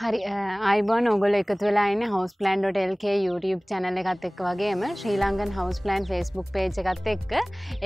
හරි අයිබෝන් ඔගොල එකතු වෙලාන්න හවස් පලන් ඩොටල්ක YouTube චැනල එකත් එක් වගේම ශ්‍රී ලංගන් හවස් පලන් ෆස්බුක් පේජ් එකත් එක්ක.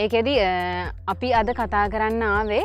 ඒකෙද අපි අද කතා කරන්න ආවේ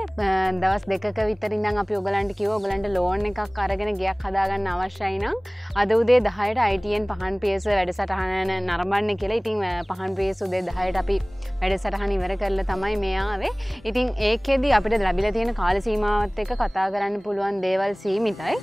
දවස් දෙක විතරින්දන් අපි ඔගලන්ට කිව ඔගලන්ට ලෝන් එකක් අරගෙන ගයක් හදාගන්න අවශ්‍යයිනම් අද උදේ දහයට අයිටන් පහන් පියස වැඩ සටහන නරඹන්න කියලා. ඉතින් පහන් පියස උදේ දහයට අපි වැඩ සටහන ඉවර කරල තමයි මෙයාවේ ඉතින් ඒකෙද අපිට ලබිල තියෙන කාලසීමාවත් එක කතා කරන්න පුළුවන් දේවල් සීමිතයි.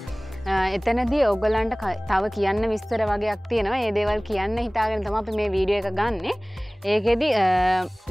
එතනදී ඔගලන්ට තව කියන්න විස්තර වගේයක් තියෙනවා. ඒ දේවල් කියන්න හිතාගෙන තම අපි මේ වීඩියෝ එක ගන්න. ඒකෙදි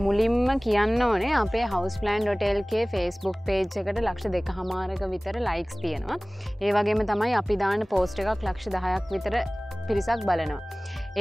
මුලින්ම කියන්න ඕනේ අපේ හවස් පලන් ඩොටෙල්ගේ ෆස්බුක් පේජ් එකට ලක්ෂ දෙක හමාරක විතර ලයික්ස් තියෙනවා. ඒ වගේම තමයි අපි දාන පෝස්ට එකක් ලක්ෂ දහයක් විතර පිරිසක් බලනවා.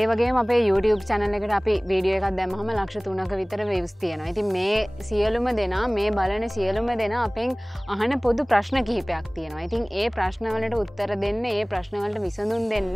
ඒ වගේ අපේ YouTube චැනල එකට අපි වීඩියෝ එකක් දැමහම ලක්ෂ තුනක විතර වෙවස් තියෙනවා. ඇති මේ සියලුම දෙනා මේ බලන සියලුම දෙන අපෙන් අහන පොදු ප්‍රශ්න කිහිපයක් තියෙනවා. ඉතින් ඒ ප්‍රශ්නවලට උත්තර දෙන්න ඒ ප්‍රශ්නවලට විසඳුන් දෙන්න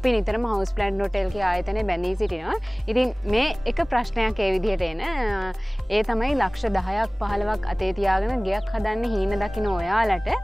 අපි නිතරම හවස් පලන්් නොටෙල්ක ආයතනය බැඳී සිටිනවා. ඉතින් මේ එක ප්‍රශ්නයක් ඒ විදිහට එන ඒ තමයි ලක්ෂ දහයක් පහලවක් අතේතියාගෙන ගයක් හදන්න හීන දකින ඔයාලට.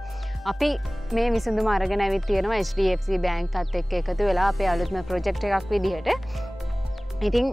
අපි මේ විසඳුම අරගෙන ඇවිත් තියෙනවා HDFC බෑන්කත් එක් එකතු වෙලා අපේ අලුත්ම ප්‍රජෙක්් එකක් විදිහට ඉතිං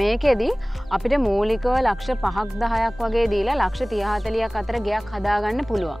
මේකෙදී අපිට මූලිකව ලක්ෂ පහක් දහයක් වගේ දීලා ලක්ෂ තියහතලියක් අතර ගයක් හදාගන්න පුළුවන්.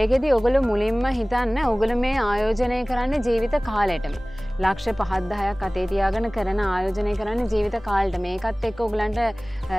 ඒකෙදි ඔගොල මුලින්ම හිතන්න ඔගොල මේ ආයෝජනය කරන්න ජීවිත කාලෙටම. ලක්ෂ පහත්දාහයක් අතේතියාගන කරන ආයෝජනය කරන්න ජීවිත කාල්ට මේකත් එක්ක ඔගලන්ට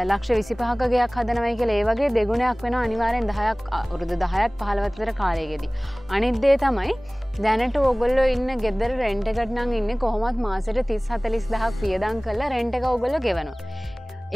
ලක්ෂ විසිපහකගයක් හදනවයි කියල ඒ වගේ දෙගුණයක් වෙන අනිවාරෙන් දහයක් අවුරුදු දහයක් පහලවත්තර කාලයගෙදී. අනිද්දේ තමයි දැනට ඔගොල්ලො ඉන්න ගෙදර රෙන්ටකටනං ඉන්න කොහොමත් මාසට තිස් හතලිස් දහක් පියදං කරලා රෙන්ට එක ඔගොල්ල ගෙවනවා.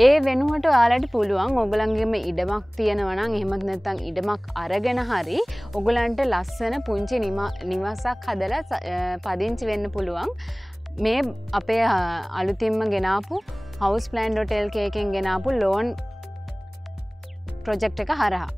ඒ වෙනුවට ඔයාලට පුළුවන් ඔගලන්ගේම ඉඩමක් තියෙනවනං එහෙමත් නැත්තං ඉඩමක් අරගෙන හරි ඔගලන්ට ලස්සන පුංචි නිවසක් හදල පදිංචි වෙන්න පුළුවන් මේ අපේ අලුතින්ම ගෙනාපු හවස් පලන් ඩොටෙල්කේකෙන් ගෙනාපු ලෝන් ප්‍රොජෙක්් එක හරහා.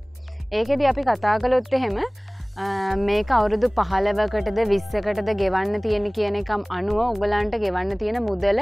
ඒකෙද අපි කතා කළොත් එහෙම මේක අවුරුදු පහලවකටද විස්සකටද ගෙවන්න තියෙන කියන එකම් අනුව ඔගලන්ට ගෙවන්න තියෙන මුදල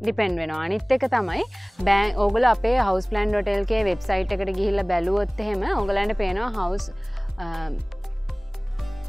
ඩිපෙන්් වෙන අනිත් එක තමයි බෑන් ඕගල අපේ හවස් පලන් ඩොටල්ගේ වෙබ්සයිට් එකට ගිහිල්ල බැලුවොත් එහෙම ඔගලන්ට පේනවා හවස්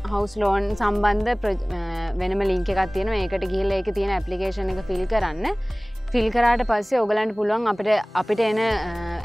හවස් ලෝන් සම්බන්ධ වෙනම ලින්ක එකක් තියෙන ඒකට ගිහිල්ල එක තියෙන ඇපලිකේෂන එක ෆිල් කරන්න. ෆිල් කරාට පස්සේ ඔගලන්ට පුළුවන් අපිට අපිට එන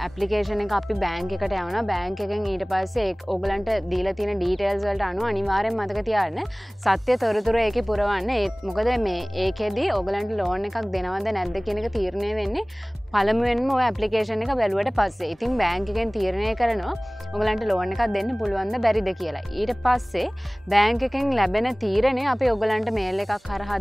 ඇපලිකේෂන එක අපි බෑංක එකට යවන බෑංක එකෙන් ඊට පස්සේ ඔගලන්ට දීල තියෙන ඩීටේල්ස් වලට අනු අනිවාරෙන් මතක තියන්න සත්‍ය තොරතුර ඒක පුරවන්න. ඒත් මොකද මේ ඒකෙදී ඔගලන්ට ලෝන් එකක් දෙනවද නැද්ද කියනක තීරණය වෙන්නේ පළමුුවෙන්ම ඇපලිකේෂන එක බැලුවට පස්සේ. ඉතින් බෑංකෙන් තීරණය කරනවා ඔගලන්ට ලෝන එකක් දෙන්න පුළුවන්ද බැරිද කියලා. ඊට පස්සේ බෑංකෙන් ලැබෙන තීරණය අපි ඔගලන්ට මේල් එකක් කරහ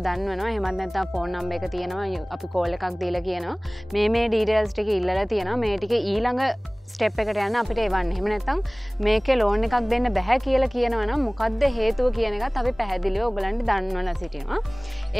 දන්වනවා. හෙමත්නතා ෆෝන් නම්බ එක තියෙනවා. අපි කෝල්ල එකක් දීල කියනවා. මේ මේ ඩීටල්ස් ටික ඉල්ල තියෙන මේටික ඊළඟ ස්ටෙප් එකට යන්න අපිට එවන්න හෙම නැතම් මේක ලෝන් එකක් දෙන්න බැහැ කියලා කියනවන මොකක්ද හේතුව කියන එකත් අපි පැහැදිලිව ඔගලන්ට දන්නවල සිටිනවා.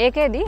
ඒකෙදි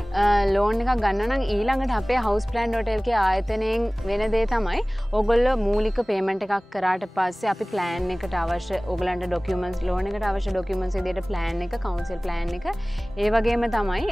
ලෝන් එකක් ගන්නනම් ඊළඟට අපේ හවස් පලන් ඩොටල්ක ආයතනයෙන් වෙන දේ තමයි ඔගොල්ල මූලික පේමට එකක් කරට පස්සේ අපි ප්ලෑන් එකට අවශ්‍ය ඔගලන්ට ඩොකමන්ස් ලෝන එකට අවශ්‍ය ඩොකමන්ස් දේට ප්ලෑන් එක කවන්සිල් ප්ලෑන් එක ඒවගේම තමයි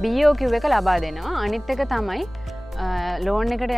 බියෝකිව් එක ලබා දෙනවා අනිත්තක තමයි ලෝන් එකට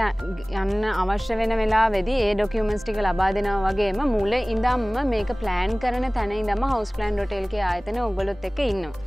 යන්න අවශ්‍ය වෙන වෙලා වෙදි ඒ ඩොකියමන්ස් ටික ලබා දෙනවා වගේම මුල ඉඳම්ම මේක ප්ලෑන් කරන තැන ඉදම හවස් පලන් ඩොටල්ක ආයතන ඔගොලොත් එක ඉන්නවා.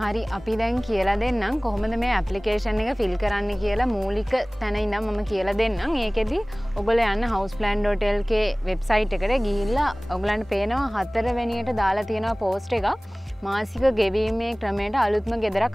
හරි අපි දැන් කියලා දෙන්නම්. කොහොමද මේ ඇපලිකේෂන් එක ෆිල් කරන්න කියලා මූලික තැන ඉඳම් මම කියලා දෙන්නම්. ඒකෙදී ඔගොල යන්න හවස් පලන් ඩොටල්ගේ වෙබ්සයිට් එකට ගිහිල්ලා ඔගලන්ට පේනවා හත්තර වැනියට දාලා තියෙනවා පෝස්ට එකක්. මාසික ගෙවීමේ ක්‍රමයට අලුත්ම ගෙදරක්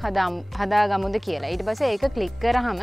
හදා ගමුද කියලා. ඊට පස ඒක කලික්කරහම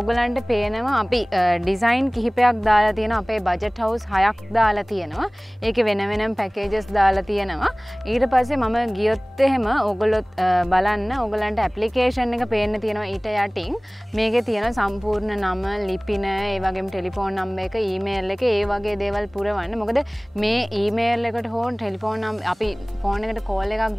ඔගලන්ට පේනවා අපි ඩිසයින් කිහිපයක් දාලා තියෙන අපේ බජට් හවස් හයක් දාලා තියෙනවා. ඒක වෙන වෙනම් පැකේජස් දාලා තියෙනවා. ඊට පස්සේ මම ගියොත් එහෙම ඔගොලොත් බලන්න ඔගලන්ට ඇපලිකේෂන් එක පේන්න තියෙනවා ඊට යටින්. මේක තියෙන සම්පූර්ණ නම ලිපින ඒවගේම ටෙලිෆෝන් නම්බ එක ඊමේල් එක ඒ වගේ දේවල් පුරවන්න. මොකද මේ ඊමේල් එකට හෝන් ටෙලිෆෝන් නම් අපි ෆෝන එකට කෝල් එකක්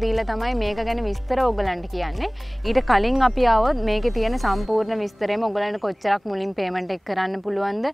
දී දීල තමයි මේක ගැන විස්තර ඔගලන්ට කියන්නේ. ඊට කලින් අපි අවොත් මේක තියෙන සම්පූර්ණ විස්තරේම ඔගලන්ට කොච්චරක් මුලින් පේමට එක් කරන්න පුළුවන්ද?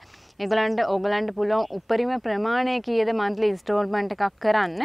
එගලන්ට ඔගලන්ට පුළුවන් උපරිම ප්‍රමාණය කියද මන්තලි ස්ටෝල්මන්ට් එකක් කරන්න.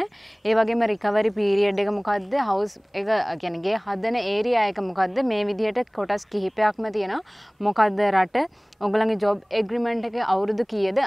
ඒ වගේම රිකවරි පීරියඩ් එක මොකක්ද හවස් එක ගැනගේ හදන ඒරියා එක මොකක්ද මේ විදිහට කොටස් කිහිපයක්ම තියෙනවා. මොකක්ද රට? ඔගලගේ ජොබ් එග්‍රිමෙන්ට් එක අවුරුදු කියද?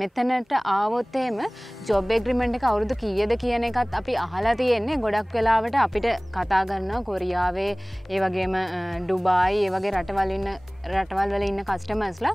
මෙතනට ආවොත්තේම ජොබ් එග්‍රිමෙන්ට් එක අවුරුදු කියද කියන එකත් අපි අහලා තියෙන්නේ. ගොඩක් වෙලාවට අපිට කතා කරන්න කොරියාවේ ඒ වගේම ඩුබායි ඒ වගේ රටවලන්න රටවල් වල ඉන්න කස්ටමස්ලා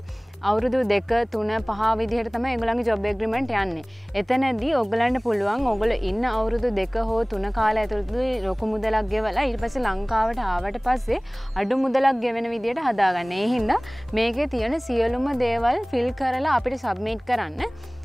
අවුරුදු දෙක තුන පහ විදිහට තම එගලගේ ජොබ් එග්‍රිමෙන්ට් යන්නේ. එතනදී ඔගලන්ට පුළුවන් ඔගල ඉන්න අවුරුදු දෙක හෝ තුන කාල ඇතුළතු ලොකු මුදලක් ගෙවලා ඉට පස ලංකාවට ආවට පස්සේ අඩු මුදලක් ගෙවෙන විදියට හදාගන්න. ඒ හින්දා මේකේ තියෙන සියලුම දේවල් ෆිල් කරලා අපිට සබ්මිට් කරන්න.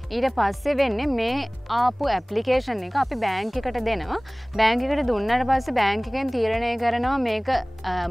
ඊට පස්සේ වෙන්නේ මේ ආපු ඇපලිකේෂන් එක අපි බෑංකිකට දෙනවා බෑංකිකට දුන්නට පස්සේ බෑංකිකෙන් තීරණය කරනවා මේක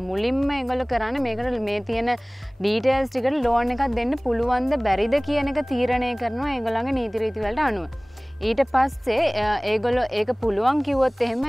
මුලින්ම එගොල කරන්න මේකට මේ තියෙන ඩීටේල්ස් ටිකට ලෝන් එකක් දෙන්න පුළුවන්ද බැරිද කියන එක තීරණය කරනවා ඒගොළඟ නීතිරීතිවලට අනුව. ඊට පස්සේ ඒගොලො ඒක පුළුවන් කිව්වොත් එහෙම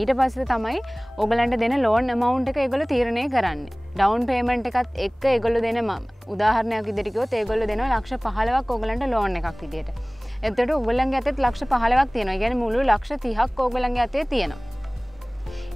ඊට පස්සේ තමයි ඔගලන්ට දෙන ලෝන් මවුන්් එක ඒගොල තීරණය කරන්න. ඩවන් පේමෙන්ට් එකත් එක් ඒගොල්ල දෙන ම උදාහරණයක් ඉදිරිකෝ ඒගොල්ල දෙන ලක්ෂ පහලවක් ඔගලන්ට ලෝන් එකක් විදිට එතට උගලන් ඇතත් ලක්ෂ පහලවක් තියෙන ගැන මුළු ලක්ෂ තිහක් ඕගලන්ගේ අතේ තියෙනවා.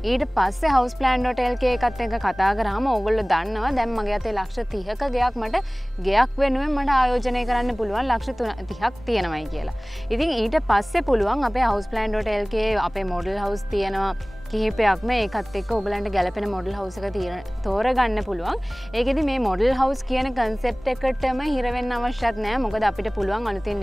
ඊට පස්සේ හවස් ප්ලන්් ොටෙල්කේ එකත් එක කතා කරහම ඔගොල්ල දන්නවා දැම් මගේ අතේ ලක්ෂ තිහක ගයක් මට ගයක් වෙනුවෙන් මට ආයෝජනය කරන්න පුළුවන් ලක්ෂ තිහක් තියෙනවයි කියලා. ඉතින් ඊට පස්සේ පුළුවන් අපේ හවස් ප්ලන්් ොටෙල්කේ අපේ මොඩල් හවස් තියෙනවා කිහිපයක්ම ඒකත් එක් ඔගලන්ට ගැලපෙන මොඩල් හවසක තීර තෝරගන්න පුළුවන්. ඒකෙද මේ මොඩල් හවස් කියන කන්සෙප් එකටම හිරවෙන්න අවශ්‍යත් නෑ. මොකද අපිට පුළුවන් අලුතින්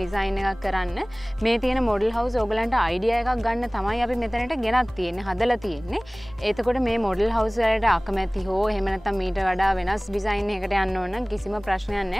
ඩිසයින් එකක් කරන්න. මේ තියෙන මොඩල් හවස් ඔගලන්ට අයිඩිය එකක් ගන්න තමයි අපි මෙතනට ගෙනත් තියෙන්නේ හදල තියෙන්නේ. ඒතකොට මේ මොඩල් හවසලට අකමැති හෝ හෙමනතම් මීට වඩා වෙනස් ඩිසයින් එකට යන්න ඕන්න කිසිම ප්‍රශ්නයන්න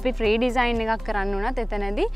අපි ෆ්‍රී ඩිසයින් එකක් කරන්න වනත් එතනදී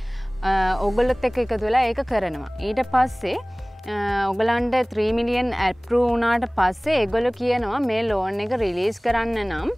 ඔගොල්ලොත් එක එක තුලා ඒක කරනවා. ඊට පස්සේ ඔගලන්ට 3මිලියන් ඇප්රූ වනාට පස්සේ එගොල කියනවා මේ ලෝන් එක රිලීස් කරන්න නම්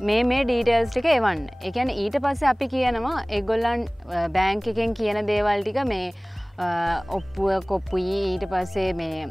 මේ මේ ඩීටල්ස් ටික එවන්න. එකන ඊට පස්සේ අපි කියනවා එගොල්ලන් බෑංක එකෙන් කියන දේවල් ටික මේ ඔප්පුුව කොප්පුයි ඊට පස්සේ මේ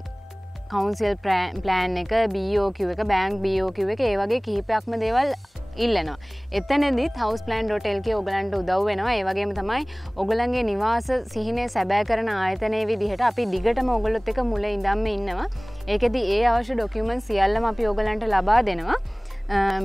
කවන්සිල් ප්ලෑන් එක බෝකිව එක බෑන්ක් බෝකිව එක ඒ වගේ කිහිපයක්ම දේවල් ඉල්ලනවා. එතනදිත් හවස් ප්ලන් ඩොටෙල්ගේ ඔගලන්ට උදව් වෙනවා ඒවගේම තමයි ඔගලන්ගේ නිවාස සිහිනේ සැබෑ කරන ආයතනය විදිහට අපි දිගටම ඔගොලොත් එක මුල ඉදම්ම ඉන්නවා. ඒකෙද ඒ අවශ්‍ය ඩොකියමන් සියල්ලම අපි ඔගලන්ට ලබා දෙනවා.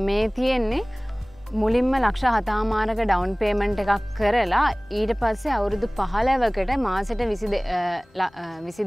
මේ තියෙන්නේ මුලින්ම ලක්ෂ හතාමාරක ඩවන් පේමන්ට් එකක් කරලා ඊට පස්සේ අවුරුදු පහලවකට මාසට විසි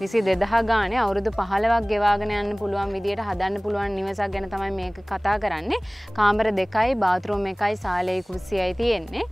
විසි දෙදහ ගාන අවුරුදු පහලවක් ගෙවාගෙන යන්න පුළුවන් විදියට හදන්න පුළුවන් නිවසක් ගැන තමයි මේක කතා කරන්නේ කාමර දෙකයි බාතරෝම එකයි සාලය කුස්සියයි තියෙන්නේ.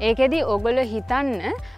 ඒකෙදී ඔගොල හිතන්න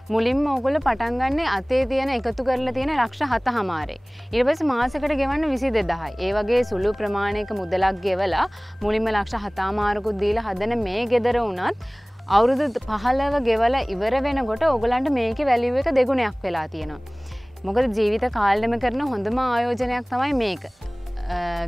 මුලින්ම ඔගොල පටන්ගන්න අතේ තියෙන එකතු කරලා තියෙන ලක්ෂ හත හමාරේ. ඉර්වස් මාසකට ගෙවන්න විසි දෙදහයි. ඒ වගේ සුළු ප්‍රමාණයක මුදලක් ගෙවලා මුලින්ම ලක්ෂ හතාමාරකුත් දීල හදන මේ ගෙදර වනත් අවුරුදු පහලව ගෙවල ඉවර වෙනකොට ඔගලන්ට මේක වැලිුව එක දෙගුණයක් වෙලා තියෙනවා. මොකද ජීවිත කාල්ඩම කරන හොඳම ආයෝජනයක් තමයි මේක.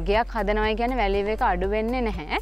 ගයක් හදනවයි ගැන වැලිව එක අඩුවෙන්නේ නැහැ.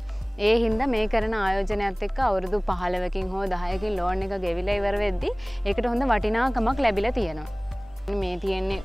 ඒ හින්ද මේ කරන ආයෝජනයත් එක්ක අවුරුදු පහලවකින් හෝ දහයකින් ලෝන් එක ගෙවිල ඉවර වෙද්දි එකට හොඳ වටිනාකමක් ලැබිල තියෙනවා. මේ තියෙන්නේ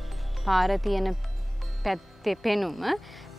පාර තියෙන පැත්තේ පෙනුම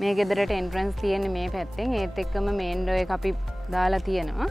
මේ ගෙදරට එන්ට්‍රන්ස් තියෙන මේ පැත්තෙන් ඒත් එක්කම මේන්ඩෝ එක අපි දාලා තියෙනවා.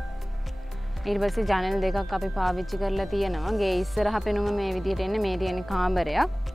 ඉර්වස ජනල් දෙකක් අපි පාවිච්චි කරලා තියෙනවා ගේ ඉස්සරහ පෙනුම මේ විදිට එන්න මේ තියෙන කාම්බරයක්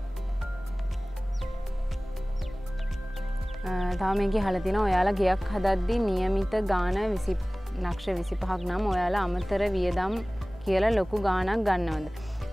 තාමක හලතින ඔයාලා ගයක් හදද්දි නියමිත ගාන විසි ලක්ෂ විසි පහක් නම් ඔයාලා අමතර වියදම් කියලා ලොකු ගානක් ගන්නවද.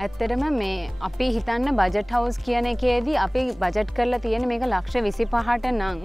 ඇත්තටම මේ අපි හිතන්න බජට් හවස් කියන එකේදී අපි බජට් කරලා තියෙන මේක ලක්ෂ විසි පහට නං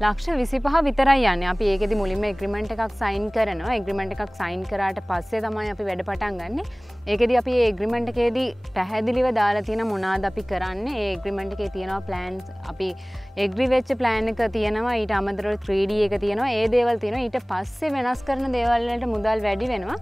ලක්ෂ විසිපහ විතරයි යන්න. අපි ඒකෙදි මුලින්ම එග්‍රිමෙන්ට් එකක් සයින් කරනවා. එග්‍රිමෙන්ට් එකක් සයින් කරට පස්සේ තමයි අපි වැඩ පටන් ගන්න. ඒකෙද අපි ඒග්‍රිමෙන්ට් එකේදී පැහැදිලිව දාලා තියෙන මොනාද අපි කරන්න? ඒග්‍රිමෙන්ට් එකේ තියෙනවා ප්ලන්ස් අපි එග්‍රිවෙච්ච ප්ලෑන් එක තියෙනවා ඊට අමතර 3D එක තියෙනවා. ඒ දේවල් තියෙන ඊට පස්සේ වෙනස් කරන දේවල්ලට මුදල් වැඩි වෙනවා.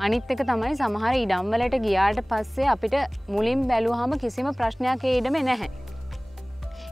අනිත් එක තමයි සමහර ඉඩම්වලට ගියාට පස්සේ අපිට මුලින් බැලුහම කිසිම ප්‍රශ්නයක් ඒ ඉඩම නැහැ.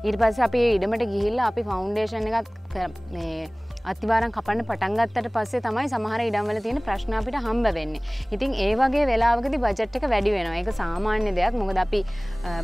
ඊට පස්සේ අපි ඒ ඉඩමට ගිහිල්ලා අපි ෆවුන්ඩේෂන් එකත් කර- මේ අතිවාරම් කපන්න පටන්ගත්තට පස්සේ තමයි සමහර ඉඩම්වල තියෙන ප්‍රශ්න අපිට හම්බ වෙන්නේ. ඉතින් ඒ වගේ වෙලාවකති බජට් එක වැඩි වෙනවා. එක සාමාන්‍ය දෙයක්. මොකද අපි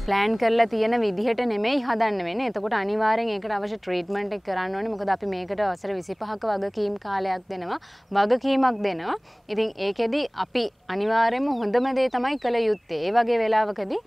ප්ලෑන් කරලා තියෙන විදිහට නෙමෙයි හදන්න වෙන එතකොට අනිවාරෙන් ඒකට අවශ්‍ය ට්‍රීට්මන්ට් එක කරන්න ඕනේ. මොකද අපි මේකට අවසර 25ක වගකීම් කාලයක් දෙනවා. වගකීමක් දෙනවා. ඉතින් ඒකෙදි අපි අනිවාර්යයෙන්ම හොඳම දේ තමයි කළ යුත්තේ. ඒ වගේ වෙලාවකදී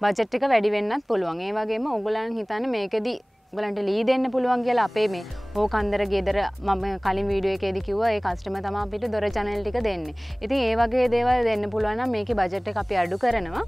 බජට් එක වැඩි වෙන්නත් පුළුවන්. ඒ වගේම ඔයගොල්ලන් හිතන්නේ මේකෙදි ඔයගලන්ට ලී දෙන්න පුළුවන් කියලා අපේ මේ ඕකන්දර ගෙදර මම කලින් වීඩියෝ එකේදී කිව්වා ඒ කස්ටමර් තමයි අපිට දොර channel ටික දෙන්නේ. ඉතින් ඒ වගේ දේවල් දෙන්න පුළුවන් නම් මේකේ බජට් එක අපි අඩු කරනවා.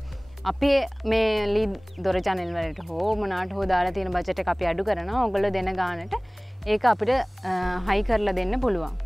අපි මේ ලී දොර channel වලට හෝ මොනාට හෝ දාලා තියෙන බජට් එක අපි අඩු කරනවා. ඔයගොල්ලෝ දෙන ගානට ඒක අපිට හයි කරලා දෙන්න පුළුවන්.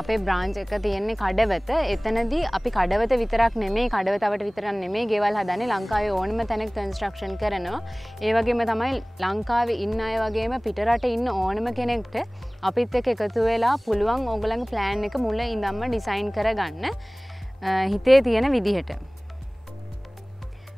අපේ බ්‍රාංච් එක තියෙන්නේ කඩවත. එතනදී අපි කඩවත විතරක් නෙමේ කඩවතවට විතරක් නෙමේ ගෙවල් හදන්නේ. ලංකාවේ ඕනම තැනක කන්ස්ට්‍රක්ෂන් කරනවා. ඒ වගේම තමයි ලංකාවේ ඉන්න අය වගේම පිටරට ඉන්න ඕනම කෙනෙක්ට අපිත් එක්ක එකතු වෙලා පුළුවන් ඕගලගේ ප්ලෑන් එක මුල ඉඳම්ම ඩිසයින් කරගන්න අ, හිතේ තියෙන විදිහට.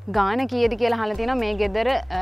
ගාන කියද කියලා හල තින මේ ගෙදර අ,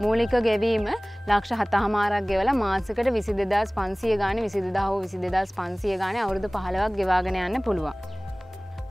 මූලික ගෙවීම ලක්ෂ හතහමාරක් ගෙවල මාසකට විසි දෙදස් පන්සිය ගාන විසි දෙදාහෝ විසි දෙදස් පන්සිය ගාන අවුරදු පහලවක් ගෙවාගෙන යන්න පුළුවන්.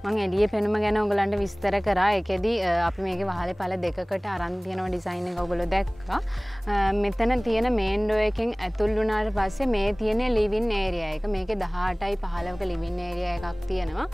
මං එඩිය පෙනුම ගැන ඔගලන්ට විස්තර කරා. එකෙදී අ, අපි මේක වහල පල දෙකට අරන්තියනව ඩිසයින් එක ඔගොල දැක්කා. අ, මෙතන තියෙන මේන්ඩෝ එකින් ඇතුල් වුනාට පස්සේ මේ තියෙන ලිවින් ඒරිය එක. මේක දහටයි පහලවක ලිවින් ඒරිය එකක් තියෙනවා.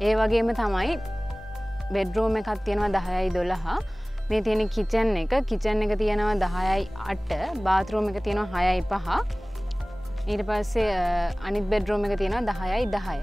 ඒ වගේම තමයි බෙඩ්රෝම එකක් තියෙනවා දහයයි දොළහා. මේ තියෙන කිචන් එක. කිචන් එක තියෙනවා දහයයි අට. බාතරෝම එක තියෙනවා හයයි පහ. ඊට පස්සේ අ, අනිත් බෙඩ්රෝම එක තියෙනවා දහයයි දහය.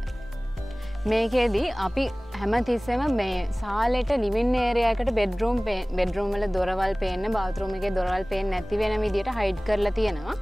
මේකේදී අපි හැම තිස්සෙම මේ සාලෙට ලිවින් ඒරයකට බෙඩ්රෝම් බෙඩ්රෝම්ල දොරවල් පේන්න බාතරෝම එක දොරවල් පේෙන් නැති වෙන විදිට හයිඩ් කරලා තියෙනවා.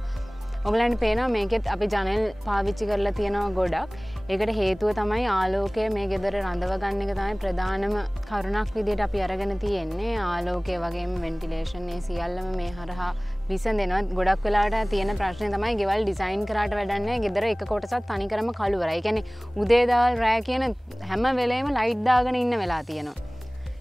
ඔගලන්ට පේනවා මේකෙත් අපි ජනල් පාවිච්චි කරලා තියෙනවා ගොඩක්. ඒකට හේතුව තමයි ආලෝකය මේ ගෙදර රඳව ගන්න එක තමයි ප්‍රධානම කරුණක් විදියට අපි අරගෙන තියෙන්නේ. ආලෝකය වගේම වෙන්ටිලේෂන් ඒ සියල්ලම මේ හරහා විසඳෙනවා. ගොඩක් වෙලාට තියෙන ප්‍රශ්නය තමයි ගෙවල් ඩිසයින් කරට වැඩන්න ගෙදර එක කොටසත් තනිකරම කළුවර එකැනෙ උදේදවල් රෑ කියන හැම වෙලේම ලයිට්දාගෙන ඉන්න වෙලා තියෙනවා.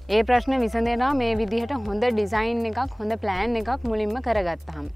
ඒ ප්‍රශ්න විසඳෙනවා. මේ විදිහට හොඳ ඩිසයින් එකක් හොඳ ප්ලෑන් එකක් මුලින්ම කරගත්තහම්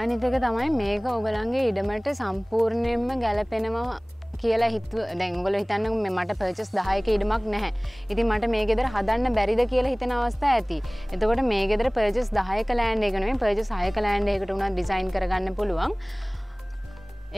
අනිතක තමයි මේක ඔගලන්ගේ ඉඩමට සම්පූර්ණයෙන්ම ගැලපෙනවා කියලා හිතුව. දැංගොල හිතන්න මේ මට පර්චස් දහයක ඉඩමක් නැහැ. ඉතින් මට මේ ගෙදර හදන්න බැරිද කියලා හිතන අවස්ථා ඇති. එතකොට මේ ගෙදර පර්චස් දහයක ලෑන්ඩ එකනේ පර්චස් හයක ලෑන්ඩ එකට උනත් ඩිසයින් කරගන්න පුළුවන්.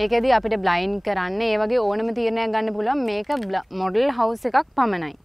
ඒකෙද අපිට බ්ලයින් කරන්න ඒ වගේ ඕනම තීරණයක් ගන්න පුළුවන්. මේක මොඩල් හවස් එකක් පමණයි.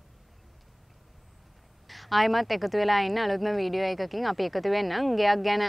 ආයමත් එකතු වෙලා ඉන්න අලුත්ම වීඩියෝ එකකින් අපි එකතු වෙන්නම්. ගෙයක් ගැන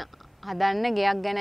හදන්න ගෙයක් ගැන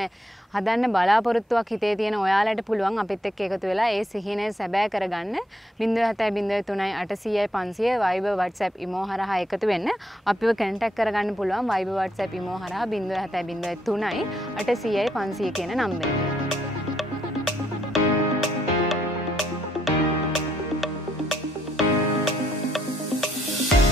හදන්න බලාපොරොත්තුවක් හිතේ තියෙන ඔයාලට පුළුවන් අපිත් එක්ක එකතු වෙලා ඒ සිහිනය සැබෑ කරගන්න බිඳුව හතයි බිඳුව තුනයි අටසීයයි පන්සිය වයිබ වටසැප් ඉමෝ හරහා එකතු වෙන්න අපිව කැන්ටක් කරගන්න පුළුවන් වයිබ වටසැප් ඉමෝ හරහා බිඳුව හතයි බිඳුව තුනයි අටසීයයි පන්සිය කියන නම්බේ.